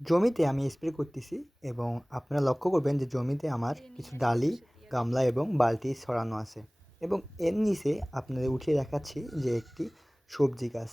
জমিতে আমি স্প্রে করতেছি এবং আপনারা লক্ষ্য করবেন যে জমিতে আমার কিছু ডালি, গামলা এবং বালতি ছড়ানো আছে এবং এর নিচে আপনাদের উঠিয়ে দেখাচ্ছি যে একটি সবজি গাছ।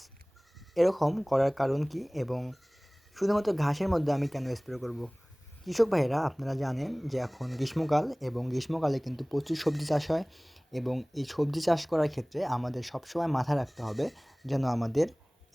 এরকম করার কারণ কি এবং শুধুমাত্র ঘাসের মধ্যে আমি কেন স্প্রে করব? কৃষক ভাইয়েরা, আপনারা জানেন যে এখন গ্রীষ্মকাল এবং গ্রীষ্মকালে কিন্তু প্রচুর সবজি চাষ হয় এবং এই সবজি চাষ করার ক্ষেত্রে আমাদের সবসময় মাথায় রাখতে হবে যেন আমাদের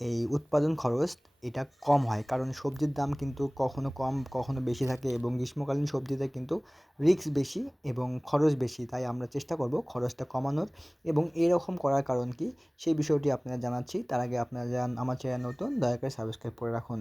এই উৎপাদন খরচ এটা কম হয়। কারণ সবজির দাম কিন্তু কখনো কম, কখনো বেশি থাকে এবং গ্রীষ্মকালীন সবজিতে কিন্তু রিস্ক বেশি এবং খরচ বেশি। তাই আমরা চেষ্টা করব খরচটা কমানোর এবং এরকম করার কারণ কি? সেই বিষয়টি আপনারা জানাচ্ছি। তার আগে আপনারা যান আমার চ্যানেল নতুন, দয়া করে সাবস্ক্রাইব করে রাখুন।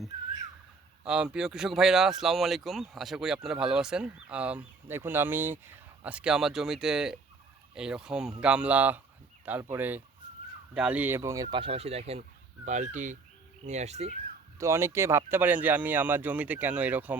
প্রিয় কৃষক ভাইরা, আসসালামু আলাইকুম। আশা করি আপনারা ভালো আছেন। দেখুন আমি আজকে আমার জমিতে এইরকম গামলা, তারপরে ডালি এবং এর পাশাপাশি দেখেন বালতি নিয়ে আসছি। তো অনেকে ভাবতে পারেন যে আমি আমার জমিতে কেন এরকম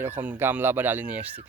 এরকম গামলা বা ডালি নিয়ে আসছি।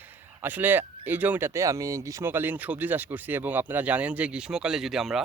আসলে এই জমিটাতে আমি গ্রীষ্মকালীন সবজি চাষ করছি এবং আপনারা জানেন যে গ্রীষ্মকালে যদি আমরা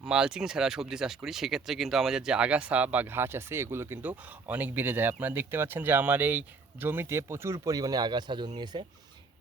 মালচিং ছাড়া সবজি চাষ করি, সেক্ষেত্রে কিন্তু আমাদের যে আগাছা বা ঘাস আছে, এগুলো কিন্তু অনেক বেড়ে যায়। আপনারা দেখতে পাচ্ছেন যে আমার এই জমিতে প্রচুর পরিমাণে আগাছা জন্মিয়েছে।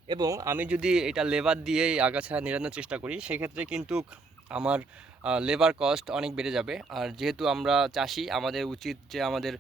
এবং আমি যদি এটা লেবার দিয়ে আগাছা নিরানোর চেষ্টা করি, সেক্ষেত্রে কিন্তু আমার লেবার কস্ট অনেক বেড়ে যাবে। আর যেহেতু আমরা চাষি, আমাদের উচিত যে আমাদের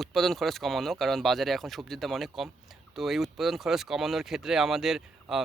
উৎপাদন খরচ কমানো, কারণ বাজারে এখন সবজির দাম অনেক কম। তো এই উৎপাদন খরচ কমানোর ক্ষেত্রে আমাদের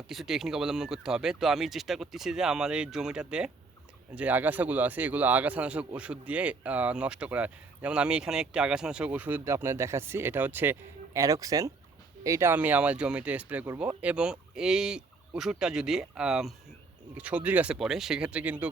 কিছু টেকনিক অবলম্বন করতে হবে। তো আমি চেষ্টা করতেছি যে আমাদের জমিটাতে যে আগাছাগুলো আছে, এগুলো আগাছানাশক ওষুধ দিয়ে নষ্ট করার। যেমন আমি এখানে একটি আগাছানাশক ওষুধ আপনাদের দেখাচ্ছি, এটা হচ্ছে অ্যারোক্সেন। এইটা আমি আমার জমিতে স্প্রে করব এবং এই ওষুধটা যদি সবজির গাছে পড়ে, সেক্ষেত্রে কিন্তু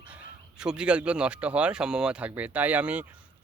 সবজি গাছগুলো নষ্ট হওয়ার সম্ভাবনা থাকবে। তাই আমি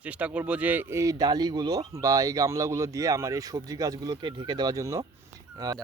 চেষ্টা করব যে এই ডালিগুলো বা এই গামলাগুলো দিয়ে আমার এই সবজি গাছগুলোকে ঢেকে দেওয়ার জন্য।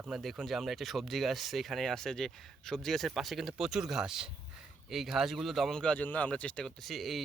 আপনারা দেখুন যে আমরা একটা সবজি গাছ এখানে আছে যে সবজি গাছের পাশে কিন্তু প্রচুর ঘাস। এই ঘাসগুলো দমন করার জন্য আমরা চেষ্টা করতেছি এই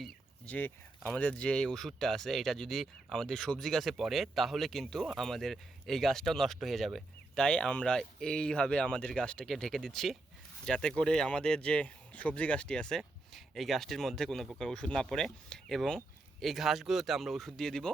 যে আমাদের যে ওষুধটা আছে, এটা যদি আমাদের সবজি গাছে পড়ে, তাহলে কিন্তু আমাদের এই গাছটাও নষ্ট হয়ে যাবে। তাই আমরা এইভাবে আমাদের গাছটাকে ঢেকে দিচ্ছি। যাতে করে আমাদের যে সবজি গাছটি আছে, এই গাছটির মধ্যে কোনো প্রকার ওষুধ না পড়ে এবং এই ঘাসগুলোতে আমরা ওষুধ দিয়ে দিব।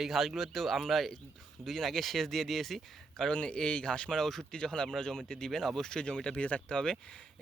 এই ঘাসগুলোতেও আমরা দুই দিন আগে সেচ দিয়ে দিয়েছি, কারণ এই ঘাস মারা ওষুধটি যখন আপনারা জমিতে দিবেন, অবশ্যই জমিটা ভিজে থাকতে হবে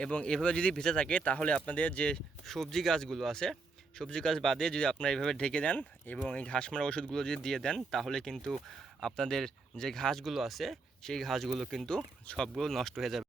এবং এভাবে যদি ভিজে থাকে, তাহলে আপনাদের যে সবজি গাছগুলো আছে, সবজি গাছ বাদে যদি আপনারা এইভাবে ঢেকে দেন এবং এই ঘাস মারা ওষুধগুলো যদি দিয়ে দেন, তাহলে কিন্তু আপনাদের যে ঘাসগুলো আছে, সেই ঘাসগুলো কিন্তু সবগুলো নষ্ট হয়ে যাবে।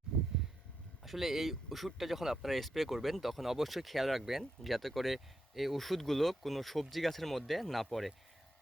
আসলে এই ওষুধটা যখন আপনারা স্প্রে করবেন, তখন অবশ্যই খেয়াল রাখবেন যাতে করে এই ওষুধগুলো কোনো সবজি গাছের মধ্যে না পড়ে।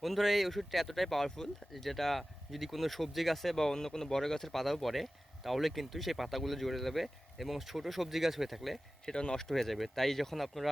বন্ধুরা, এই ওষুধটা এতটাই পাওয়ারফুল যেটা যদি কোনো সবজি গাছে বা অন্য কোনো বড় গাছের পাতাও পড়ে, তাহলে কিন্তু সেই পাতাগুলো জড়ে যাবে এবং ছোট সবজি গাছ হয়ে থাকলে সেটা নষ্ট হয়ে যাবে। তাই যখন আপনারা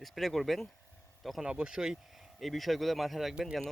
স্প্রে করবেন, তখন অবশ্যই এই বিষয়গুলো মাথায় রাখবেন যেন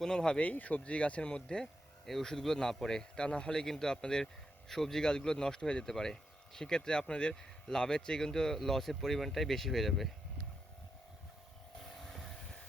কোনোভাবেই সবজি গাছের মধ্যে এই ওষুধগুলো না পড়ে। তা না হলে কিন্তু আপনাদের সবজি গাছগুলো নষ্ট হয়ে যেতে পারে। সেক্ষেত্রে আপনাদের লাভের চেয়ে কিন্তু লসের পরিমাণটাই বেশি হয়ে যাবে।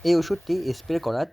এই ওষুধটি স্প্রে করার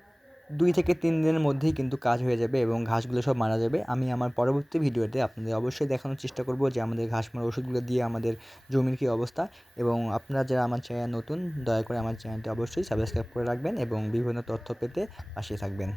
দুই থেকে তিন দিনের মধ্যেই কিন্তু কাজ হয়ে যাবে এবং ঘাসগুলো সব মারা যাবে। আমি আমার পরবর্তী ভিডিওতে আপনাদের অবশ্যই দেখানোর চেষ্টা করব যে আমাদের ঘাস মারা ওষুধগুলো দিয়ে আমাদের জমির কী অবস্থা। এবং আপনারা যারা আমার চ্যানেল নতুন, দয়া করে আমার চ্যানেলটি অবশ্যই সাবস্ক্রাইব করে রাখবেন এবং বিভিন্ন তথ্য পেতে পাশে থাকবেন।